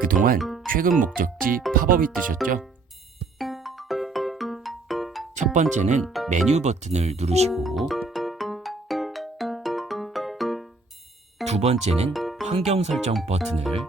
그동안 최근 목적지 팝업이 뜨셨죠? 첫 번째는 메뉴 버튼을 누르시고 두 번째는 환경 설정 버튼을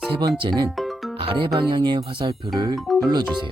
세 번째는 아래 방향의 화살표를 눌러주세요.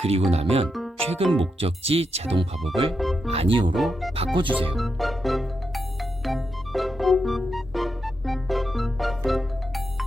그리고 나면 최근 목적지 자동 팝업을 아니오로 바꿔주세요.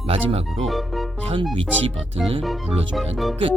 마지막으로 현 위치 버튼을 눌러주면 끝!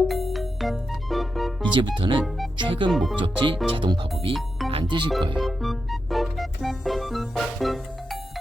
이제부터는 최근 목적지 자동 팝업이 안 뜨실 거예요.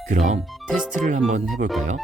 그럼 테스트를 한번 해볼까요?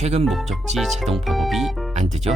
최근 목적지 자동 팝업이 안 뜨죠?